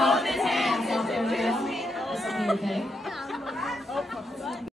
golden hands out there now. Thing.